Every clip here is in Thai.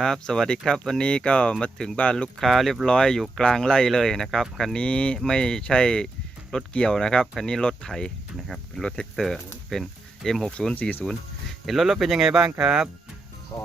ครับ สวัสดีครับ วันนี้ก็มาถึงบ้านลูกค้าเรียบร้อยอยู่กลางไร่เลยนะครับคันนี้ไม่ใช่รถเกี่ยวนะครับคันนี้รถไถนะครับเป็นรถแท็กเตอร์เป็น M6040 เห็นรถแล้วเป็นยังไงบ้างครับก็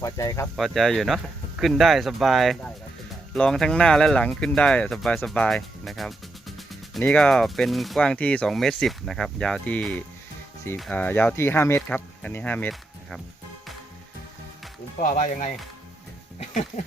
พอใจครับพอใจอยู่เนาะขึ้นได้สบายได้ครับเป็นได้ลองทั้งหน้าและหลังขึ้นได้สบายสบายๆนะครับอันนี้ก็เป็นกว้างที่2เมตร10นะครับยาวที่สี่อ่ายาวที่ 5 เมตรครับอันนี้ 5 เมตร นะครับคุณพ่อว่ายังไง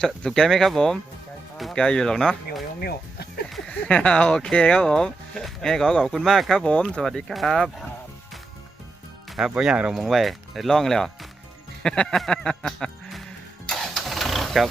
ชถูกใจไหมครับผมพอใจครับถูกใจอยู่หรอกเนาะนิ้วนิ้วโอเคครับผมงั้นขอขอบคุณมากครับผม สวัสดีครับ ครับครับว่าอย่างเรามองไว้ได้ล่องเลยเหรอครับ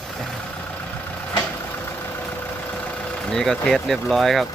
อันนี่ก็เทสเรียบร้อยครับ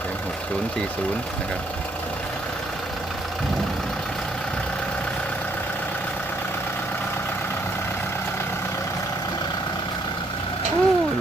เป็นหกศูนย์สี่ศูนย์นะครับ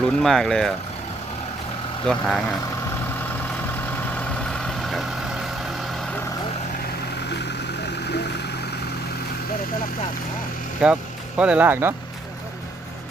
ลุ้นมากเลยอะตัวหางอะได้ได้รับทราะครับพ่อได้ลากเนาะ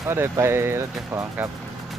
พ่อได้ไปรถเจ้าของครับ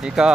นี่ก็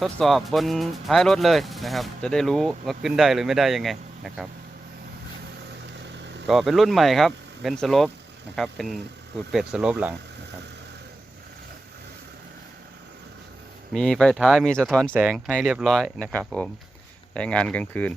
ทดสอบบนท้ายรถเลยนะครับ จะได้รู้ว่าขึ้นได้หรือไม่ได้ยังไงนะครับ ก็เป็นรุ่นใหม่ครับ เป็นสโลปนะครับ เป็นตูดเป็ดสโลปหลังนะครับ มีไฟท้ายมีสะท้อนแสงให้เรียบร้อยนะครับ ผมใช้งานกลางคืน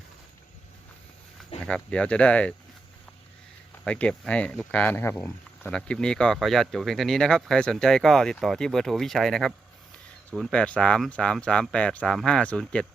นะครับ เดี๋ยวจะได้ไปเก็บให้ลูกค้านะครับ ผมสำหรับคลิปนี้ก็ขออนุญาตจบเพียงเท่านี้นะครับ ใครสนใจก็ติดต่อที่เบอร์โทรวิชัยนะครับ 083 338 3507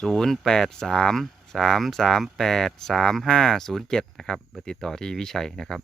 083 338 3507 นะครับเบอร์ติดต่อที่วิชัยนะครับ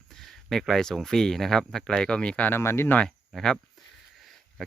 ไม่ไกลส่งฟรีนะครับ ถ้าไกลก็มีค่าน้ำมันนิดหน่อยนะครับ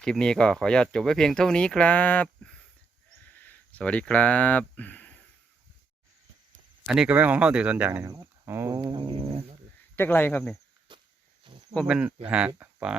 คลิปนี้ก็ขออนุญาตจบไว้เพียงเท่านี้ครับ สวัสดีครับ อันนี้ก็เป็นของเข้าถือส่วนอย่างนะครับโอ้จักไรครับเนี่ยก็เป็นหาป่า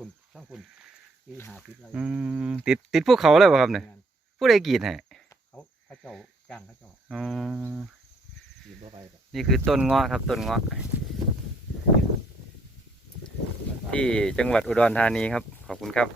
คุณช่างคุณที่หาติดอะไรอืมติดติดภูเขาเลยป่ะครับเนี่ยผู้ใดกรีดให้เขาเขาเจ้าจ้างเขาเจ้าอ๋ออยู่บ่ไปแบบนี่คือต้นเงาะครับต้นเงาะที่จังหวัดอุดรธานีครับขอบ คุณครับ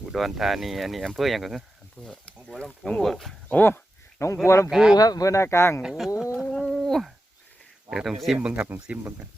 อุดรธานีอันนี้อำเภออย่างก็คืออำเภอของบัวลำหนอพูงบัวโอ้หน้องบัวลำพูครับอำเภอนากลางโอ้เดี๋ยวต้องซิมเบิ้งครับต้องซิมเบิ้งกัน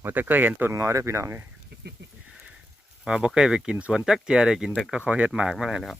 ผมแต่เคยเห็นต้นเงาะเด้วยพี่น้องเลยว่าบ่เคยไปกินสวนจักเจียได้กินแต่ก็เขาเฮ็ดหมากมาแล้ว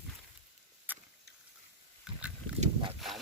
ปากสาร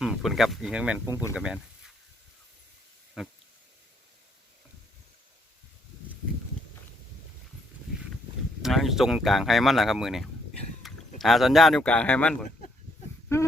อืมพุ่นกับอีกทั้งแมนพุ่งพุ่นกับแมน ทรงกลางไฮมันแหละครับมือนี่หาสัญญาณอยู่กลางไฮมันพุ่นอื้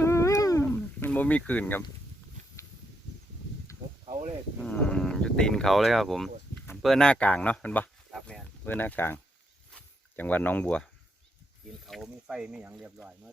อมันบ่มีคืนครับพบเขาเลยอืมอยู่ตีนเขาเลยครับ ผมอำเภอหน้ากลางเนาะมันบ่ครับแมนอำเภอหน้ากลาง จังหวัดหนองบัว กินเขามีไฟมีอย่างเรียบร้อยเมื่อ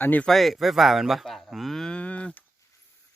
อันนี้ไฟไฟฟ้ามันบ่ป้าครับอืม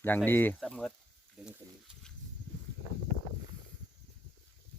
อย่างดี เสมอดึงขึ้น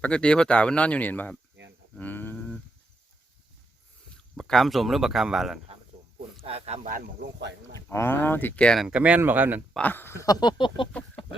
ปกติพ่อตาเพิ่นนอนอยู่นี่เห็นบ่ครับ แมนครับ อืม บักคำสมหรือบักคำหวานล่ะคำสูงปุ่นตาคำหวานหมองลงข่อยลงมาอ๋อที่แกนั่นก็แม่นบอกครับนั่นป้า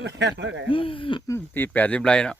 แม่นเมื่อไหร่ที่แปดสิบไรเนาะ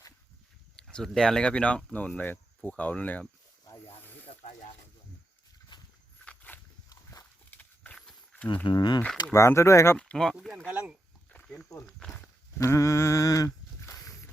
สุดแดนเลยครับพี่น้องนู่นเลยภูเขานู่นเลยครับปลายางนี่ก็ปลายางด้วยอือหือหวานซะด้วยครับเงาะทุเรียนกำลังเป็นต้นอืม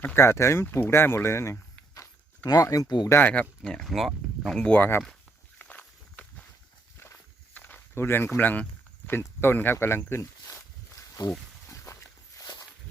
อากาศแถวนี้มันปลูกได้หมดเลยนะเนี่ยเงาะยังปลูกได้ครับ เนี่ยเงาะหนองบัวครับ ทุเรียนกำลังเป็นต้นครับกำลังขึ้นปลูก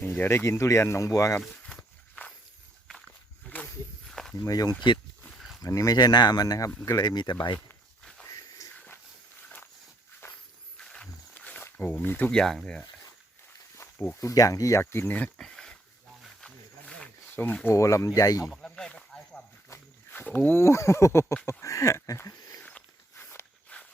นี่เดี๋ยวได้กินทุเรียนหนองบัวครับนี่มะยงชิดอันนี้ไม่ใช่หน้ามันนะครับ ก็เลยมีแต่ใบ โอ้มีทุกอย่างเลยอะปลูกทุกอย่างที่อยากกินเนี่ยยางนี่ลยส้มโอลำไยโอ้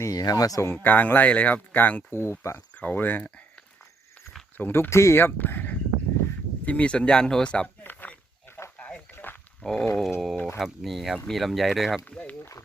นี่ครับมาส่งกลางไร่เลยครับ กลางภูปะเขาเลยฮะส่งทุกที่ครับ ที่มีสัญญาณโทรศัพท์ให้เขาขายโอ้ครับนี่ครับ มีลำไยด้วยครับได้รู้คุณ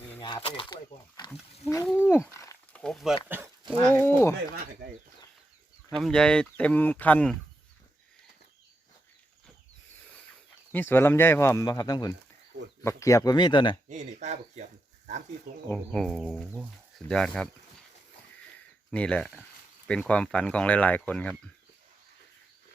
มีงาไปกล้วยพวกโอ้กบเบิดโอ้มาให้กบเลยมาให้ไกลลำไยเต็มคัน มีสวนลำไยพร้อมบ่ครับทั้งผุน พูดบักเกียบก็มีตัวน่ะนี่นี่ป้าบักเขียบสามสี่ถุงโอ้โหสุดยอดครับ นี่แหละ เป็นความฝันของหลาย ๆ คนครับ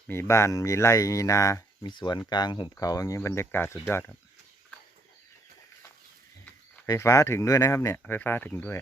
มีบ้านมีไร่มีนา มีสวนกลางหุบเขาอย่างนี้บรรยากาศสุดยอดครับ ไฟฟ้าถึงด้วยนะครับ เนี่ย ไฟฟ้าถึงด้วย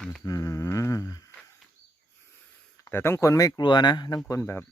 อื้อหือแต่ต้องคนไม่กลัวนะต้องคนแบบ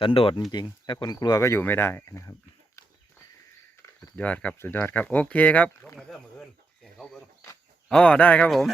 สันโดษจริงๆ ถ้าคนกลัวก็อยู่ไม่ได้นะครับสุด ยอดครับสุดยอดครับ โอเคครับลงในเรื่องมืออื่นเสียงเขาเบิ่งอ๋อได้ครับผม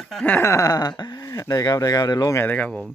ได้ครับได้ครับได้โล่งไงเลยครับ ผม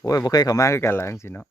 โอ้ยบ่เคยเข้ามาคือกันหลังสิเนาะ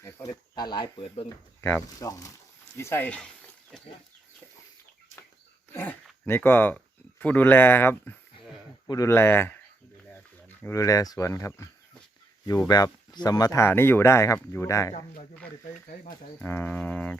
ให้เขาได้ตาหลายเปิดเบิ่งครับช่องวิสัยอันนี้ก็ผู้ดูแลครับเออผู้ดูแลดูแลสวนผู้ดูแลสวนครับ อยู่แบบ สมถะนี่อยู่ได้ครับ อยู่ได้จำเราอยู่บ่ได้ไปใช้มาใช้อ๋อ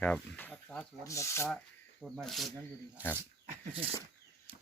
ครับ รักษาสวนรักษาต้นไม้ต้นหยังอยู่นี่ครับ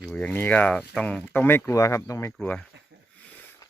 อยู่อย่างนี้ก็ต้องต้องไม่กลัวครับ ต้องไม่กลัว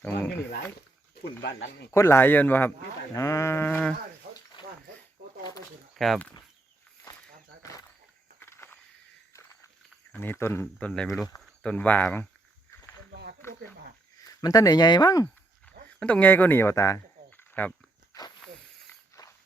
ต้องบ้านอยู่นี่หลายคุณบ้านหลังนี่คนหลายเยินบ่ครับอ๋อเขาบ้านเขาเขาต่อไปพุ่นน่ะครับตามสายตาอันนี้ต้นต้นอะไรไม่รู้ ต้นว่ามั้งเป็นบาก็บ่เป็นบามันท่านใหญ่ๆมั้งมันต้องใหญ่กว่านี้ว่ะตา ครับ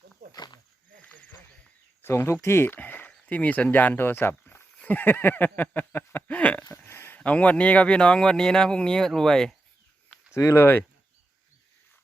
ต้นต้นต้นน่ะ ส่งทุกที่ที่มีสัญญาณโทรศัพท์ เอางวดนี้ครับพี่น้องงวดนี้นะพรุ่งนี้รวย ซื้อเลย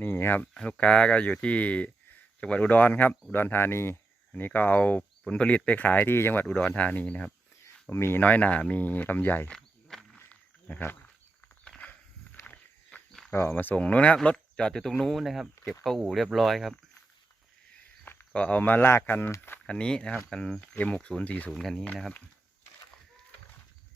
นี่ครับ ลูกค้าก็อยู่ที่จังหวัดอุดรครับ อุดรธานี อันนี้ก็เอาผลผลิตไปขายที่จังหวัดอุดรธานีนะครับ มีน้อยหนามีลำใหญ่นะครับ ก็มาส่งนู้นนะครับรถจอดอยู่ตรงนู้นนะครับ เก็บเข้าอู่เรียบร้อยครับ ก็เอามาลากคันคันนี้นะครับคัน M6040 คันนี้นะครับ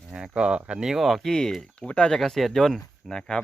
นะฮะก็คันนี้ก็ออกที่อุปต้าจักรเกษตรยนต์นะครับ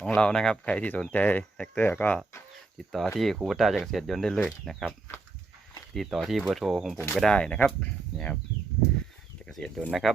ของเรานะครับใครที่สนใจแท็กเตอร์ก็ติดต่อที่คูปต้าจักรเกษตรยนต์ได้เลยนะครับ ติดต่อที่เบอร์โทรของผมก็ได้นะครับนี่ครับจักรเกษตรยนต์นะครับ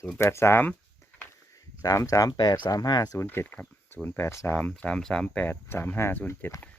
083 338 3507 ครับ 083 338 3507นะ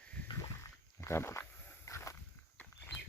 ครับ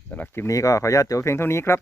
สำหรับคลิปนี้ก็ขออนุญาตจบเพียงเท่านี้ครับ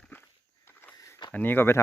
อันนี้ก็ไปท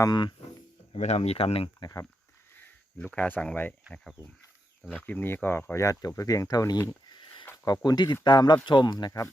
ำไปทำอีกคันหนึ่งนะครับ ลูกค้าสั่งไว้นะครับผมสำหรับคลิปนี้ก็ขออนุญาตจบไปเพียงเท่านี้ ขอบคุณที่ติดตามรับชมนะครับ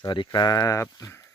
สวัสดีครับ